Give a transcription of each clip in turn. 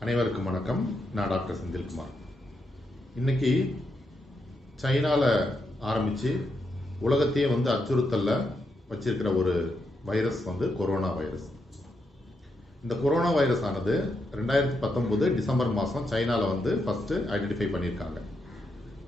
அனைவருக்கும் வணக்கம். நான் டாக்டர் செந்தில்குமார். இன்னைக்கு சைனாவில் ஆரம்பிச்சு உலகத்தையே வந்து அச்சுறுத்தலில் வச்சிருக்கிற ஒரு வைரஸ் வந்து கொரோனா வைரஸ். இந்த கொரோனா வைரஸ் ஆனது ரெண்டாயிரத்தி பத்தொன்பது டிசம்பர் மாதம் சைனாவில் வந்து ஃபஸ்ட்டு ஐடென்டிஃபை பண்ணியிருக்காங்க.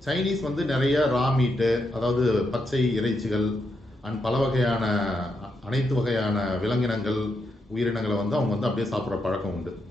சைனீஸ் வந்து நிறைய ரா மீட்டு அதாவது பச்சை இறைச்சிகள் அண்ட் பல வகையான அ- அனைத்து வகையான விலங்கினங்கள் உயிரினங்களை வந்து அவங்க வந்து அப்படியே சாப்பிட்ற பழக்கம் உண்டு.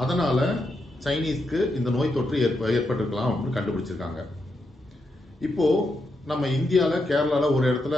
அதனால் சைனீஸ்க்கு இந்த நோய் தொற்று ஏற்ப ஏற்பட்டிருக்கலாம் அப்படின்னு கண்டுபிடிச்சிருக்காங்க. இப்போது நம்ம இந்தியாவில் கேரளாவில் ஒரு இடத்துல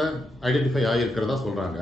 ஐடென்டிஃபை ஆகியிருக்கிறதா சொல்கிறாங்க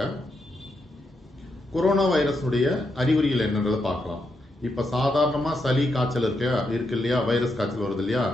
கொரோனா வைரஸுடைய அறிகுறிகள் என்னன்றதை பார்க்கலாம். இப்போ சாதாரணமாக சளி காய்ச்சல் இருக்கு இருக்கு இல்லையா? வைரஸ் காய்ச்சல் வருது இல்லையா?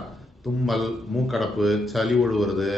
தும்மல் மூக்கடப்பு சளி ஒழுவுறது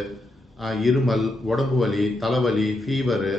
இருமல் உடம்பு வலி தலைவலி ஃபீவரு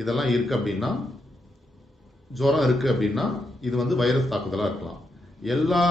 இதெல்லாம் இருக்குது அப்படின்னா ஜுரம் இருக்குது அப்படின்னா இது வந்து வைரஸ் தாக்குதலாக இருக்கலாம். எல்லா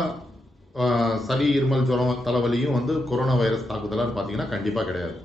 சளி இருமல் ஜுரம் தலைவலியும் வந்து கொரோனா வைரஸ் தாக்குதலான்னு பார்த்தீங்கன்னா கண்டிப்பாக கிடையாது.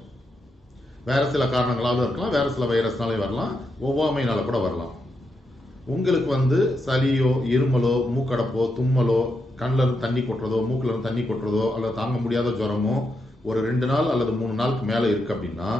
வேறு சில காரணங்களாலும் இருக்கலாம் வேறு சில வைரஸ்னாலே வரலாம் ஒவ்வாமைனால கூட வரலாம். உங்களுக்கு வந்து சளியோ இருமலோ மூக்கடப்போ தும்மலோ கண்ணில் தண்ணி கொட்டுறதோ மூக்கில் இருந்து தண்ணி கொட்டுறதோ அல்லது தாங்க முடியாத ஜுரமோ ஒரு ரெண்டு நாள் அல்லது மூணு நாளுக்கு மேலே இருக்குது அப்படின்னா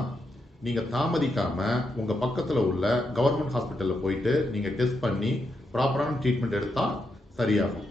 நீங்கள் தாமதிக்காமல் உங்கள் பக்கத்தில் உள்ள கவர்மெண்ட் ஹாஸ்பிட்டலில் போயிட்டு நீங்கள் டெஸ்ட் பண்ணி ப்ராப்பரான ட்ரீட்மெண்ட் எடுத்தால் சரியாகும்.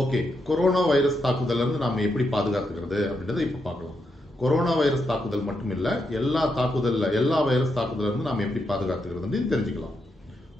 ஓகே கொரோனா வைரஸ் தாக்குதல்ல இருந்து எப்படி பாதுகாத்துக்கிறது அப்படின்றத இப்போ பார்க்கலாம். கொரோனா வைரஸ் தாக்குதல் மட்டும் இல்லை எல்லா தாக்குதலில் எல்லா வைரஸ் தாக்குதலேருந்து நாம் எப்படி பாதுகாத்துக்கிறதுன்னு தெரிஞ்சுக்கலாம்.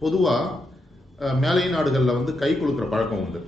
பொதுவாக மேலை நாடுகளில் வந்து கை கொடுக்குற பழக்கம் உண்டு.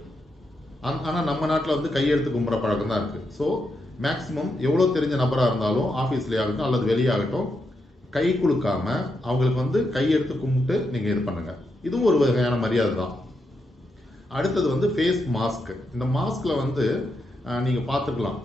ஆனால் நம்ம நாட்டில் வந்து கையெழுத்து கும்புற பழக்கம் தான் இருக்குது ஸோ மேக்ஸிமம் எவ்வளோ தெரிஞ்ச நபராக இருந்தாலும் ஆஃபீஸ்லேயே ஆகட்டும் அல்லது வெளியாகட்டும் கை குலுக்காம அவங்களுக்கு வந்து கையெடுத்து கும்பிட்டு நீங்கள் இது பண்ணுங்க. இதுவும் ஒரு வகையான மரியாதை தான். அடுத்தது வந்து ஃபேஸ் மாஸ்க் இந்த மாஸ்கில் வந்து நீங்கள் பார்த்துக்கலாம்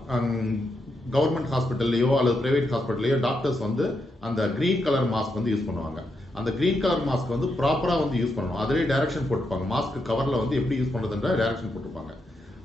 கவர்மெண்ட் ஹாஸ்பிட்டல்லையோ அல்லது பிரைவேட் ஹாஸ்பிட்டல்லையோ டாக்டர்ஸ் வந்து அந்த க்ரீன் கலர் மாஸ்க் வந்து யூஸ் பண்ணுவாங்க. அந்த க்ரீன் கலர் மாஸ்க் வந்து ப்ராப்பராக வந்து யூஸ் பண்ணணும். அதிலே டைரக்ஷன் போட்டுப்பாங்க. மாஸ்க் கவரில் வந்து எப்படி யூஸ் பண்ணுறதுன்ற டைரக்ஷன் போட்டுப்பாங்க.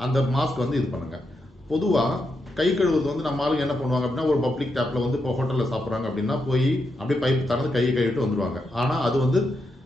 அந்த மாஸ்க் வந்து இது பண்ணுங்கள் பொதுவாக கை கழுவுறது வந்து நம்ம ஆளுங்க என்ன பண்ணுவாங்க அப்படின்னா ஒரு பப்ளிக் டேப்ல வந்து இப்போ ஹோட்டலில் சாப்பிட்றாங்க அப்படின்னா போய் அப்படியே பைப் திறந்து கையை கழுவிட்டு வந்துடுவாங்க ஆனால் அது வந்து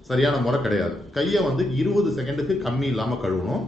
சரியான முறை கிடையாது. கையை வந்து இருபது செகண்டுக்கு கம்மி இல்லாமல் கழுவணும்.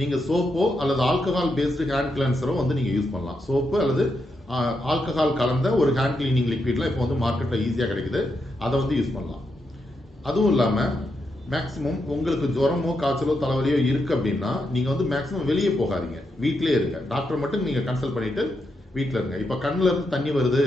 நீங்கள் சோப்போ அல்லது ஆல்கஹால் பேஸ்டு ஹேண்ட் கிளென்சரோ வந்து நீங்கள் யூஸ் பண்ணலாம். சோப்பு அல்லது ஆல்கஹால் கலந்த ஒரு ஹேண்ட் கிளீனிங் லிக்விட்லாம் இப்போ வந்து மார்க்கெட்டில் ஈஸியாக கிடைக்குது. அதை வந்து யூஸ் பண்ணலாம். அதுவும் இல்லாமல் மேக்ஸிமம் உங்களுக்கு ஜுரமோ காய்ச்சலோ தலைவலியோ இருக்கு அப்படின்னா நீங்க வந்து மேக்ஸிமம் வெளியே போகாதீங்க. வீட்டிலே இருங்க. டாக்டர் மட்டும் நீங்க கன்சல்ட் பண்ணிட்டு வீட்டில் இருங்க. இப்போ கண்ணுல இருந்து தண்ணி வருது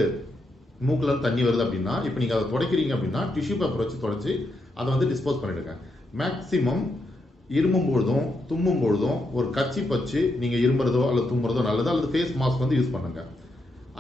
மூக்குல இருந்து தண்ணி வருது அப்படின்னா இப்போ நீங்க அதை துடைக்கிறீங்க அப்படின்னா டிஷ்யூ பேப்பர் வச்சு துடைச்சி அதை வந்து டிஸ்போஸ் பண்ணிடுங்க. மேக்ஸிமம் இருமும் பொழுதும் தும்மும் பொழுதும் ஒரு கச்சி பச்சு நீங்க இருமுறதோ அல்லது தும்புறதோ நல்லது அல்லது ஃபேஸ் மாஸ்க் வந்து யூஸ் பண்ணுங்க.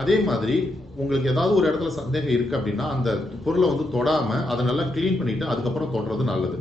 அதே மாதிரி உங்களுக்கு ஏதாவது ஒரு இடத்துல சந்தேகம் இருக்கு அப்படின்னா அந்த பொருளை வந்து தொடாம அதை நல்லா க்ளீன் பண்ணிட்டு அதுக்கப்புறம் தொடுறது நல்லது.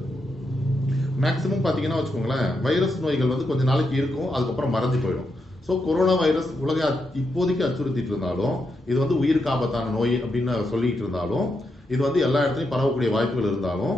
மேக்ஸிமம் பார்த்தீங்கன்னா வச்சுக்கோங்களேன் வைரஸ் நோய்கள் வந்து கொஞ்ச நாளைக்கு இருக்கும் அதுக்கப்புறம் மறைஞ்சு போயிடும். ஸோ கொரோனா வைரஸ் உலக இப்போதைக்கு அச்சுறுத்திட்டு இருந்தாலும் இது வந்து உயிருக்கு ஆபத்தான நோய் அப்படின்னு சொல்லிட்டு இருந்தாலும் இது வந்து எல்லா இடத்துலையும் பரவக்கூடிய வாய்ப்புகள் இருந்தாலும்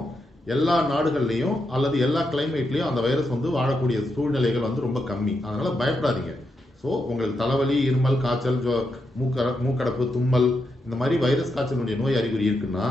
எல்லா நாடுகள்லையும் அல்லது எல்லா கிளைமேட்லையும் அந்த வைரஸ் வந்து வாழக்கூடிய சூழ்நிலைகள் வந்து ரொம்ப கம்மி. அதனால பயப்படாதீங்க. ஸோ உங்களுக்கு தலைவலி இருமல் காய்ச்சல் ஜோ மூக்கட மூக்கடப்பு தும்மல் இந்த மாதிரி வைரஸ் காய்ச்சலுடைய நோய் அறிகுறி இருக்குன்னா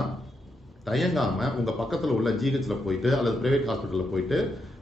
தயங்காமல் உங்கள் பக்கத்தில் உள்ள ஜிஹெச்சில் போயிட்டு அல்லது பிரைவேட் ஹாஸ்பிட்டலில் போயிட்டு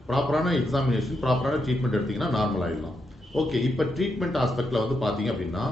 ப்ராப்பரான எக்ஸாமினேஷன் ப்ராப்பரான ட்ரீட்மெண்ட் எடுத்தீங்கன்னா நார்மல் ஆகிடலாம் ஓகே இப்போ ட்ரீட்மெண்ட் ஆஸ்பெக்டில் வந்து பார்த்தீங்க அப்படின்னா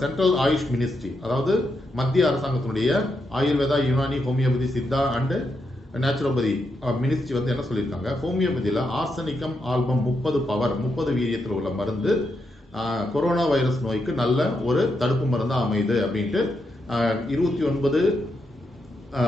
சென்ட்ரல் ஆயுஷ் மினிஸ்ட்ரி அதாவது மத்திய அரசாங்கத்தினுடைய Ayurveda Unani homeopathy Siddha and naturopathy ministry uh, வந்து என்ன சொல்லியிருக்காங்க? ஹோமியோபதியில் ஆர்சனிக்கம் ஆல்பம் முப்பது பவர் முப்பது வீரியத்தில் உள்ள மருந்து கொரோனா வைரஸ் நோய்க்கு நல்ல ஒரு தடுப்பு மருந்தாக அமையுது அப்படின்ட்டு இருபத்தி ஒன்பது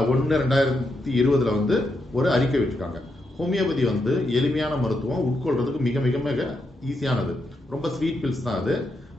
ஒன்று ரெண்டாயிரத்தி இருபதில் வந்து ஒரு அறிக்கை விட்டுருக்காங்க ஹோமியோபதி வந்து எளிமையான மருத்துவம் உட்கொள்றதுக்கு மிக மிக மிக ஈஸியானது ரொம்ப ஸ்வீட் பில்ஸ் தான் அது.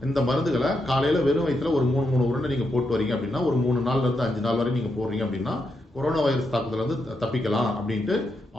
இந்த மருந்துகளை காலையில வெறும் வயிற்றுல ஒரு மூணு மூணு உருண்டை நீங்க போட்டு வரீங்க அப்படின்னா ஒரு மூணு நாள்ல இருந்து அஞ்சு நாள் வரை நீங்க போடுறீங்க அப்படின்னா கொரோனா வைரஸ் தாக்குதலிருந்து தப்பிக்கலாம் அப்படின்ட்டு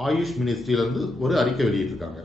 ஆயுஷ் மினிஸ்ட்ரியில இருந்து ஒரு அறிக்கை வெளியிட்டிருக்காங்க.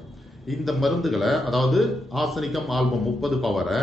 இந்த மருந்துகளை அதாவது ஆசனிக்கம் ஆல்பம் முப்பது பவரை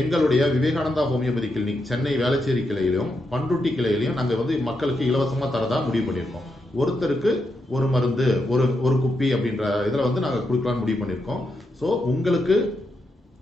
எங்களுடைய விவேகானந்தா ஹோமியோபதி கிளினிக் சென்னை வேளச்சேரி கிளையிலும் பண்ருட்டி கிளையிலையும் நாங்கள் வந்து மக்களுக்கு இலவசமாக தரதா முடிவு பண்ணியிருக்கோம். ஒருத்தருக்கு ஒரு மருந்து ஒரு ஒரு குப்பி அப்படின்ற இதில் வந்து நாங்கள் கொடுக்கலான்னு முடிவு பண்ணியிருக்கோம். ஸோ உங்களுக்கு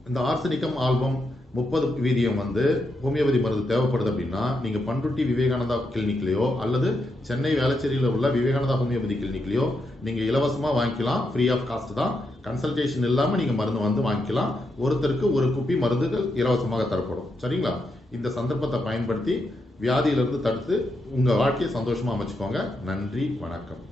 இந்த ஆர்சனிக்கம் ஆல்பம் முப்பது வீதியம் வந்து ஹோமியோபதி மருந்து தேவைப்படுது அப்படின்னா நீங்கள் பண்ருட்டி விவேகானந்தா கிளினிக்லேயோ அல்லது சென்னை வேளச்சேரியில் உள்ள விவேகானந்தா ஹோமியோபதி கிளினிக்லேயோ நீங்கள் இலவசமாக வாங்கிக்கலாம். ஃப்ரீ ஆஃப் காஸ்ட் தான். கன்சல்டேஷன் இல்லாமல் நீங்கள் மருந்து வந்து வாங்கிக்கலாம். ஒருத்தருக்கு ஒரு குப்பி மருந்துகள் இலவசமாக தரப்படும். சரிங்களா? இந்த சந்தர்ப்பத்தை பயன்படுத்தி வியாதியிலிருந்து தடுத்து உங்கள் வாழ்க்கையை சந்தோஷமாக அமைச்சுக்கோங்க. நன்றி வணக்கம்.